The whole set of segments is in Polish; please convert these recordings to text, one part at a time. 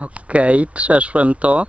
Okej, przeszłem to.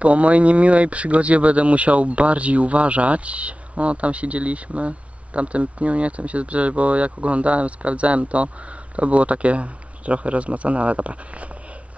Po mojej niemiłej przygodzie będę musiał bardziej uważać. O, tam siedzieliśmy. W tamtym dniu nie chcę się zbliżać, bo jak oglądałem, sprawdzałem to, to było takie trochę rozmacane, ale dobra.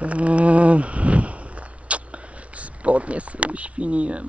Eee, spodnie sobie uświniłem.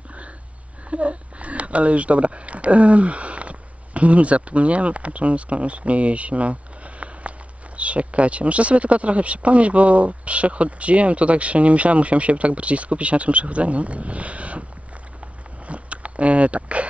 Ale już dobra. Eee, zapomniałem o czym skończyliśmy. Czekajcie, muszę sobie tylko trochę przypomnieć, bo przechodziłem to tak, że nie myślałem, musiałem się tak bardziej skupić na tym przechodzeniu. E, tak.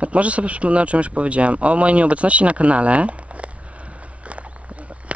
Tak, może sobie przypomnę, o już powiedziałem. O mojej nieobecności na kanale.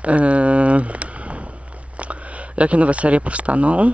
E, jakie nowe serie powstaną.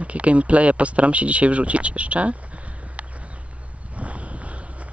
Jakie gameplaye postaram się dzisiaj wrzucić jeszcze.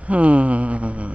Hmm.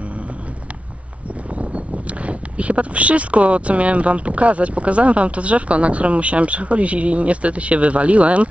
I chyba to wszystko, co miałem wam pokazać. Pokazałem wam to drzewko, na którym musiałem przechodzić i niestety się wywaliłem.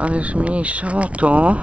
Ale już mniejsza o to.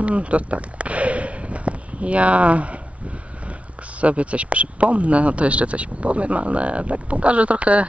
Mm, To tak. Ja sobie coś przypomnę, no to jeszcze coś powiem, ale tak pokażę trochę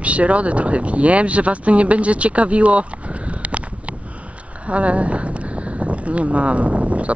przyrody, trochę wiem, że was to nie będzie ciekawiło. Ale nie mam co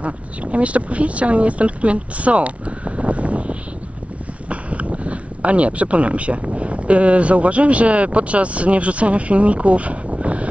chyba coś miałem jeszcze powiedzieć, ale nie jestem pewien co. A nie, przypomniał mi się. Yy, zauważyłem, że podczas niewrzucania filmików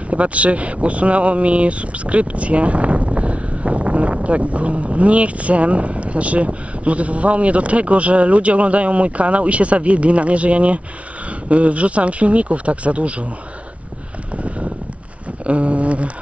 chyba trzech usunęło mi subskrypcję. Dlatego nie chcę. Znaczy, zmotywowało mnie do tego, że ludzie oglądają mój kanał i się zawiedli na mnie, że ja nie yy, wrzucam filmików tak za dużo. Yy,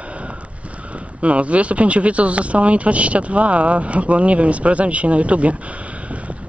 no, z 25 widzów zostało mi 22, bo nie wiem, nie sprawdzałem dzisiaj na YouTubie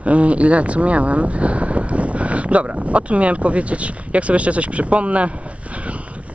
yy, ile co miałem. Dobra, o tym miałem powiedzieć. Jak sobie jeszcze coś przypomnę,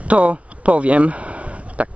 to powiem. Tak.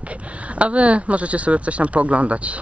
A wy możecie sobie coś tam pooglądać.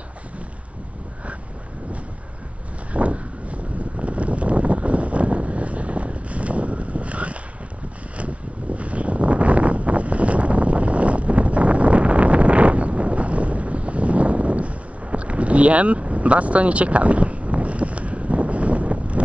Wiem, was to nie ciekawi.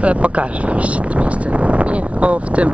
Ale pokażę wam jeszcze to miejsce. Nie, o, w tym,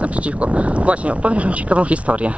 naprzeciwko. Właśnie, opowiem wam ciekawą historię.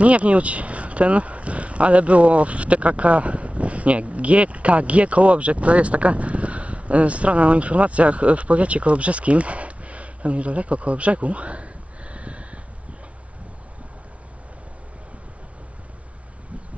Nie w Niuć ten, ale było w TKK, nie, GKG Kołobrzeg. To jest taka e, strona o informacjach w powiecie kołobrzeskim. Tam niedaleko koło brzegu.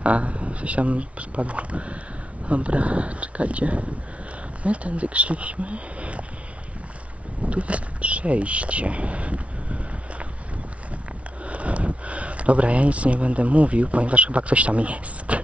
A, coś tam spadło. Dobra, czekajcie. My tędy szliśmy. Tu jest przejście. Dobra, ja nic nie będę mówił, ponieważ chyba ktoś tam jest.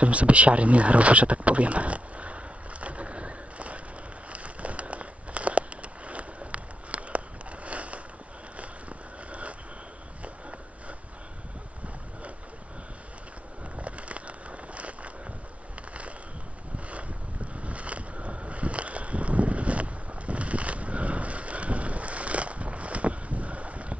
Żebym sobie siary nie narobił, że tak powiem.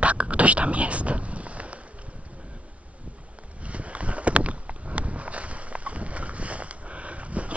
Tak, ktoś tam jest.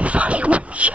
Wywaliłem się.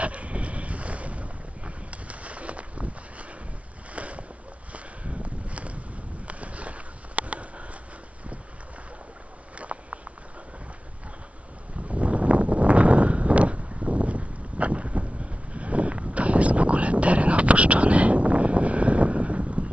To jest w ogóle teren opuszczony.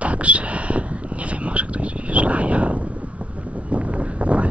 Także nie wiem, może ktoś tu się szlaja. Ale...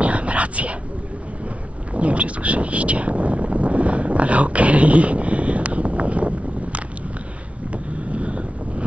Miałem rację. Nie wiem, czy słyszeliście, ale okej.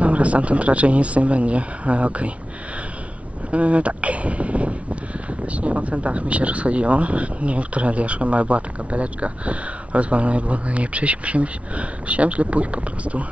Dobra, stamtąd raczej nic nie będzie, ale okej. Yy, tak. Właśnie o ten dach mi się rozchodziło. Nie wiem, która ja szłem, ale była taka beleczka rozwalona i było na niej przejść. Musiałem, musiałem źle pójść po prostu.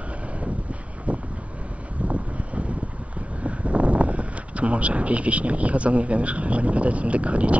Tu może jakieś wieśniaki chodzą, nie wiem, już chyba nie będę tędy chodzić.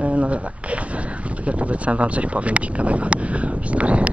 E, No tak. Tak jak obiecałem wam coś powiem ciekawego. Historię.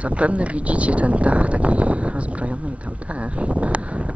Zapewne widzicie ten dach taki rozbrojony i tam też.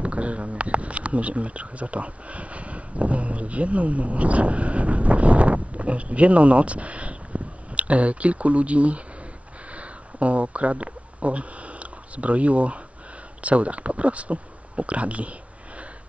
Pokażę wam jak będziemy trochę za to. W jedną noc w jedną noc e, kilku ludzi okradł, o, zbroiło cały dach. Po prostu ukradli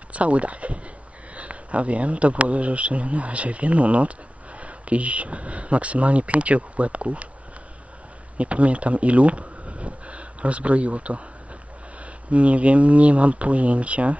cały dach. A wiem, to było uszczelnione, ale że w jedną noc jakieś maksymalnie pięciu łebków, nie pamiętam ilu, rozbroiło to. Nie wiem, nie mam pojęcia,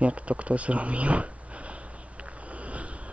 jak to kto zrobił.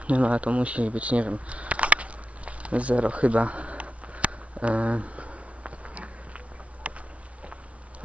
No, no ale to musi być, nie wiem, zero chyba. E...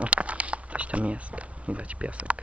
O, coś tam jest. Widać piasek.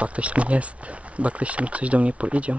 Chyba ktoś tam jest. Chyba ktoś tam coś do mnie powiedział.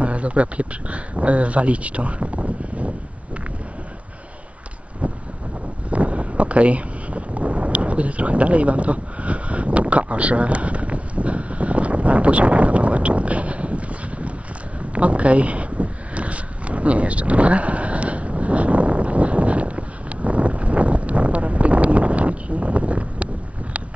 Ale dobra, pieprz. E, walić to. Okej. Pójdę trochę dalej i wam to pokażę. Ale pójdźmy kawałeczek. Okej. Nie, jeszcze trochę.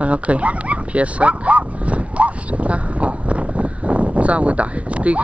Ale okej. Piesek. Jeszcze tak. O. Cały dach. Z tych,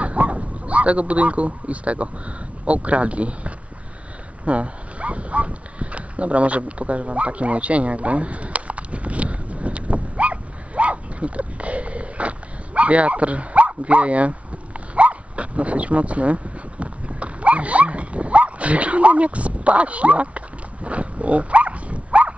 z tego budynku i z tego. Okradli. No. Dobra, może pokażę wam taki mój cień jakby. I tak. Wiatr wieje. Dosyć mocny. Wyglądam jak spaśniak. O.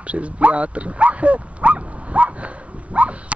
Przez wiatr.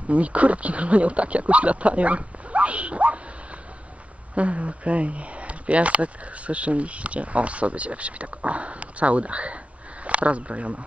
Mi kurtki normalnie tak jakoś latają. Okej. Piasek, suszyliście. O, sobie cię przypitak. O, cały dach. Rozbrojono.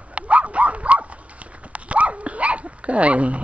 Okej.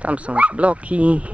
Tam są już bloki.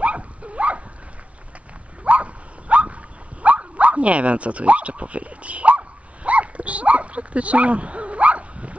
Nie wiem, co tu jeszcze powiedzieć. To się tak praktycznie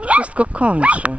wszystko kończy.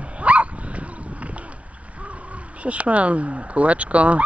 Przeszłem kółeczko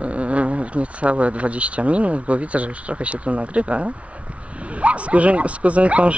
yy, w niecałe 20 minut, bo widzę, że już trochę się tu nagrywa. Z, kuzyn, z kuzynką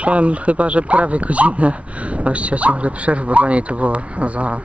chyba, że prawie godzinę. Właściwie ciągle przerw, bo dla niej to było za...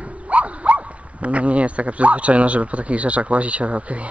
No nie jest taka przyzwyczajona, żeby po takich rzeczach łazić, ale okej.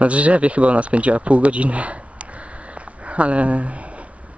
Na drzewie chyba ona spędziła pół godziny. Ale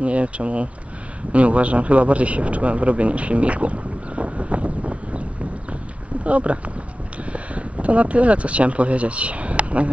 nie wiem czemu nie uważam. Chyba bardziej się wczułem w robieniu filmiku. Dobra. To na tyle, co chciałem powiedzieć. Eee,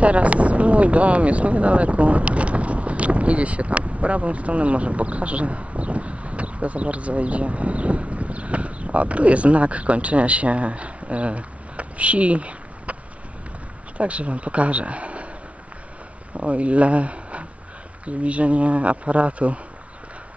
Teraz mój dom jest niedaleko. Idzie się tam w prawą stronę, może pokażę. To za bardzo idzie. O, tu jest znak kończenia się e, wsi. Także wam pokażę. O ile zbliżenie aparatu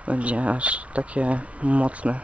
będzie aż takie mocne.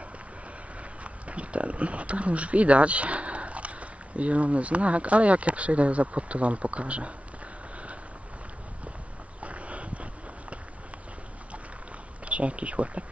Ten, tam już widać zielony znak, ale jak ja przejdę za płot, to wam pokażę. Czy jakiś łepek?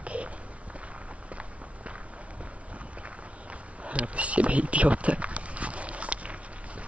Robię z siebie idiotę.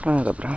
No dobra.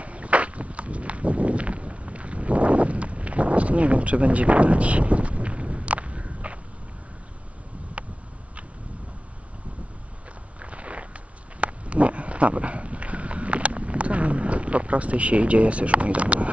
Nie wiem, czy będzie widać. Nie, dobra. Tam po prostej się idzie, jest już mój dom.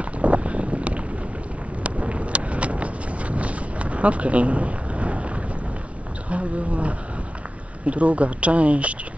Okej. To była druga część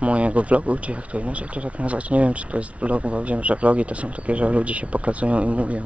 mojego vlogu, czy jak to inaczej to tak nazwać. Nie wiem, czy to jest vlog, bo wiem, że vlogi to są takie, że ludzie się pokazują i mówią.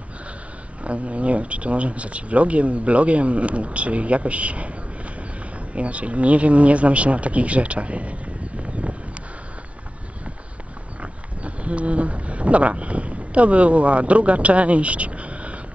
Ale no nie wiem, czy to można nazwać vlogiem, blogiem, czy jakoś inaczej. Nie wiem, nie znam się na takich rzeczach. Dobra, to była druga część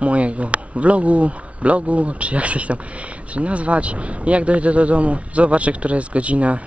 mojego vlogu, blogu, czy jak coś tam coś nazwać. Jak dojdę do domu, zobaczę, która jest godzina.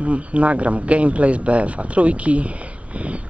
Mm, Nagram gameplay z BFA trójki.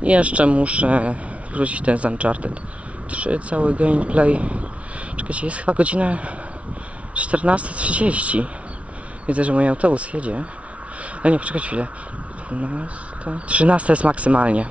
Jeszcze muszę wrócić ten z Uncharted 3 cały gameplay. Czekajcie, jest chyba godzina 14.30. Widzę, że mój autobus jedzie. Ale nie, poczekaj chwilę. 12, 13 jest maksymalnie.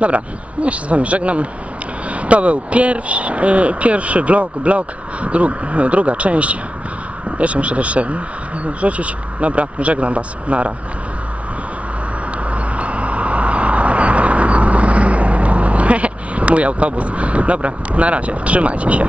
Dobra, ja się z wami żegnam. To był pierwszy, y, pierwszy vlog, blog, dru, druga część. Jeszcze muszę też sobie wrzucić. Dobra, żegnam was. Nara. Mój autobus. Dobra, na razie. Trzymajcie się.